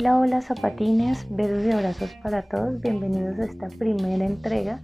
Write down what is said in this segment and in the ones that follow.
Hola, hola zapatines, besos y abrazos para todos. Bienvenidos a esta primera entrega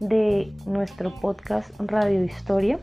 de nuestro podcast Radio Historia,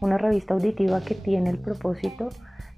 una revista auditiva que tiene el propósito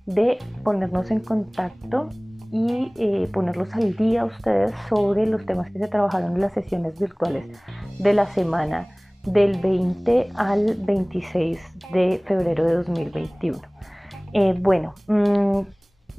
de ponernos en contacto y eh, ponerlos al día a ustedes sobre los temas que se trabajaron en las sesiones virtuales de la semana del 20 al 26 de febrero de 2021. Eh, bueno, mmm,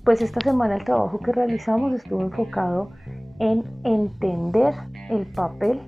pues esta semana el trabajo que realizamos estuvo enfocado en entender el papel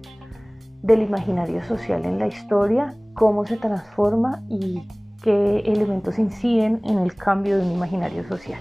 del imaginario social en la historia, cómo se transforma y qué elementos inciden en el cambio de un imaginario social.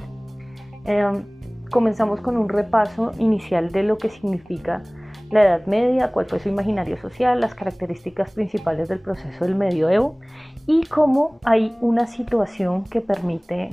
Em, comenzamos con un repaso inicial de lo que significa la Edad Media, cuál fue su imaginario social, las características principales del proceso del medioevo y cómo hay una situación que permite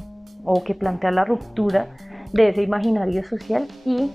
o que plantea la ruptura de ese imaginario social y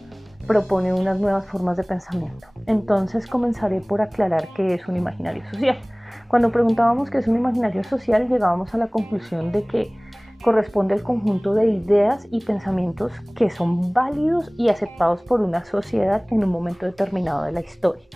propone unas nuevas formas de pensamiento. Entonces comenzaré por aclarar qué es un imaginario social. Cuando preguntábamos qué es un imaginario social, llegábamos a la conclusión de que corresponde al conjunto de ideas y pensamientos que son válidos y aceptados por una sociedad en un momento determinado de la historia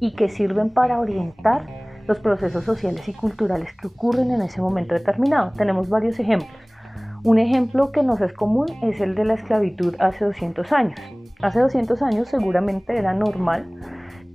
y que sirven para orientar los procesos sociales y culturales que ocurren en ese momento determinado. Tenemos varios ejemplos. Un ejemplo que nos es común es el de la esclavitud hace 200 años. Hace 200 años seguramente era normal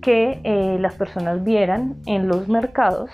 que eh, las personas vieran en los mercados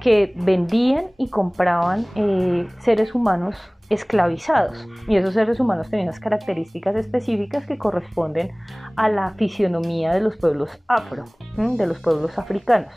que vendían y compraban eh, seres humanos esclavizados y esos seres humanos tenían unas características específicas que corresponden a la fisionomía de los pueblos afro, de los pueblos africanos.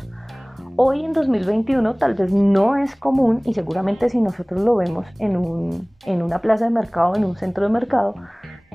Hoy en 2021 tal vez no es común y seguramente si nosotros lo vemos en, un, en una plaza de mercado, en un centro de mercado,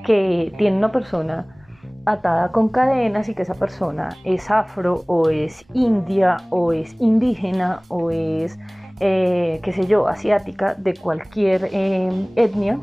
que tiene una persona atada con cadenas y que esa persona es afro o es india o es indígena o es, eh, qué sé yo, asiática, de cualquier eh, etnia,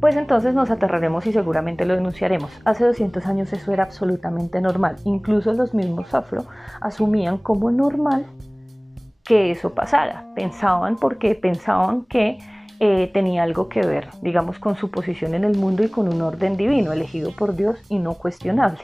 pues entonces nos aterraremos y seguramente lo denunciaremos. Hace 200 años eso era absolutamente normal. Incluso los mismos afro asumían como normal que eso pasara. Pensaban porque pensaban que eh, tenía algo que ver, digamos, con su posición en el mundo y con un orden divino, elegido por Dios y no cuestionable.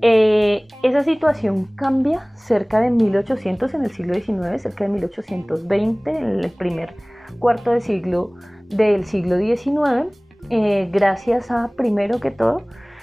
Eh, esa situación cambia cerca de 1800 en el siglo XIX, cerca de 1820, en el primer cuarto de siglo del siglo XIX, eh, gracias a, primero que todo,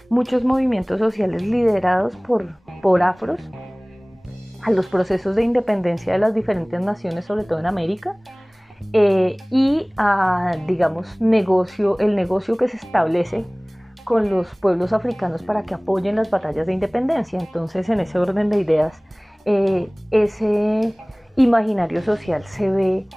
muchos movimientos sociales liderados por, por afros, a los procesos de independencia de las diferentes naciones, sobre todo en América, eh, y a, digamos, negocio, el negocio que se establece con los pueblos africanos para que apoyen las batallas de independencia. Entonces, en ese orden de ideas, eh, ese imaginario social se ve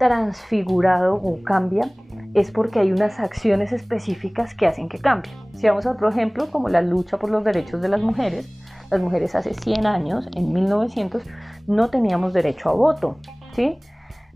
transfigurado o cambia es porque hay unas acciones específicas que hacen que cambie. Si vamos a otro ejemplo, como la lucha por los derechos de las mujeres, las mujeres hace 100 años, en 1900, no teníamos derecho a voto, ¿sí?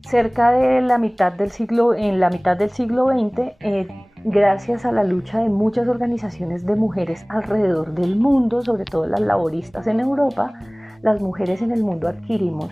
Cerca de la mitad del siglo, en la mitad del siglo XX, eh, gracias a la lucha de muchas organizaciones de mujeres alrededor del mundo, sobre todo las laboristas en Europa, las mujeres en el mundo adquirimos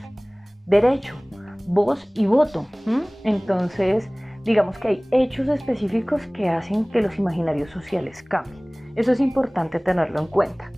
derecho, voz y voto. Entonces, digamos que hay hechos específicos que hacen que los imaginarios sociales cambien. Eso es importante tenerlo en cuenta.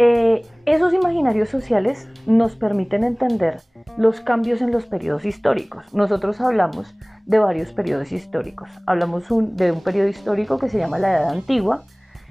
Eh, esos imaginarios sociales nos permiten entender los cambios en los periodos históricos. Nosotros hablamos de varios periodos históricos. Hablamos de un periodo histórico que se llama la Edad Antigua,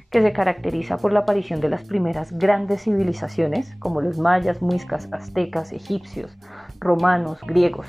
que se caracteriza por la aparición de las primeras grandes civilizaciones, como los mayas, muiscas, aztecas, egipcios, romanos, griegos,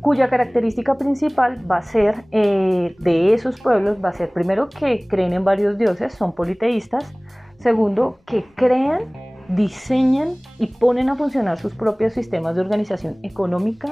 cuya característica principal va a ser eh, de esos pueblos, va a ser primero que creen en varios dioses, son politeístas, segundo que crean, diseñan y ponen a funcionar sus propios sistemas de organización económica,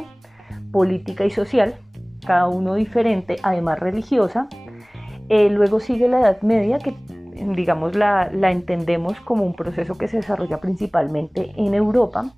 política y social, cada uno diferente, además religiosa. Eh, luego sigue la Edad Media, que digamos la, la entendemos como un proceso que se desarrolla principalmente en Europa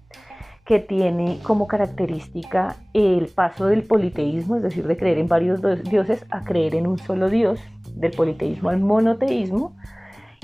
que tiene como característica el paso del politeísmo, es decir, de creer en varios dioses a creer en un solo dios, del politeísmo al monoteísmo,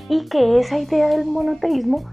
y que esa idea del monoteísmo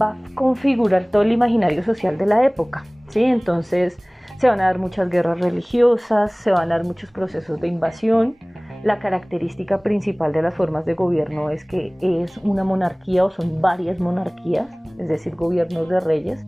va a configurar todo el imaginario social de la época. ¿sí? Entonces se van a dar muchas guerras religiosas, se van a dar muchos procesos de invasión, La característica principal de las formas de gobierno es que es una monarquía o son varias monarquías, es decir, gobiernos de reyes,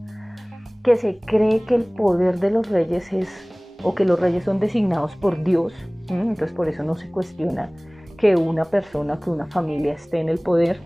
que se cree que el poder de los reyes es, o que los reyes son designados por Dios, entonces por eso no se cuestiona que una persona, que una familia esté en el poder.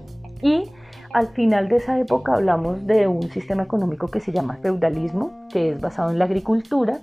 Y al final de esa época hablamos de un sistema económico que se llama feudalismo, que es basado en la agricultura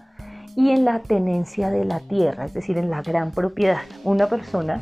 y en la tenencia de la tierra, es decir, en la gran propiedad. Una persona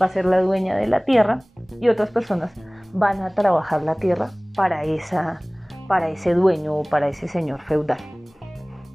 va a ser la dueña de la tierra y otras personas van a trabajar la tierra para, esa, para ese dueño o para ese señor feudal.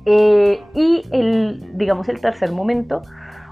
Eh, y el, digamos, el tercer momento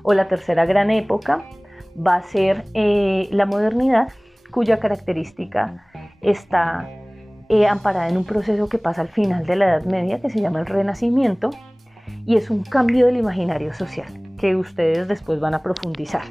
o la tercera gran época va a ser eh, la modernidad, cuya característica está eh, amparada en un proceso que pasa al final de la Edad Media, que se llama el Renacimiento, y es un cambio del imaginario social que ustedes después van a profundizar.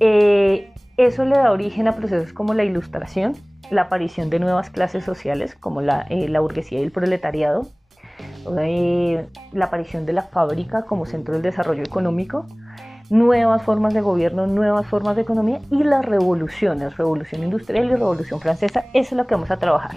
Eh, eso le da origen a procesos como la ilustración, la aparición de nuevas clases sociales como la, la burguesía y el proletariado, la aparición de la fábrica como centro del desarrollo económico, nuevas formas de gobierno, nuevas formas de economía y las revoluciones, revolución industrial y revolución francesa, eso es lo que vamos a trabajar.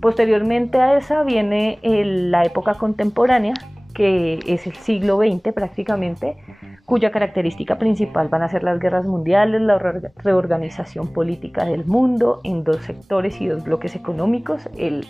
Posteriormente a esa viene la época contemporánea, que es el siglo XX prácticamente, cuya característica principal van a ser las guerras mundiales, la reorganización política del mundo en dos sectores y dos bloques económicos, el,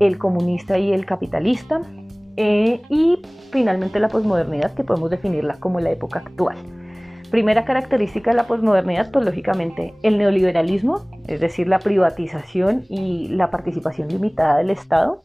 el comunista y el capitalista, eh, y finalmente la posmodernidad, que podemos definirla como la época actual. Primera característica de la posmodernidad, pues lógicamente el neoliberalismo, es decir, la privatización y la participación limitada del Estado.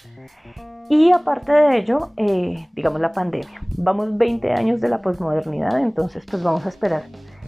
Y aparte de ello, eh, digamos la pandemia. Vamos 20 años de la posmodernidad, entonces pues vamos a esperar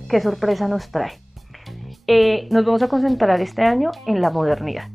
qué sorpresa nos trae. Eh, nos vamos a concentrar este año en la modernidad.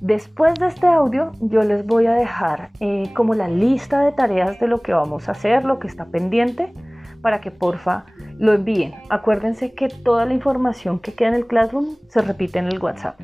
Después de este audio yo les voy a dejar eh, como la lista de tareas de lo que vamos a hacer, lo que está pendiente, para que porfa lo envíen. Acuérdense que toda la información que queda en el Classroom se repite en el WhatsApp.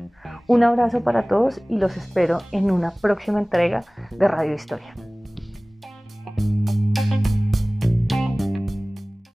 Un abrazo para todos y los espero en una próxima entrega de Radio Historia.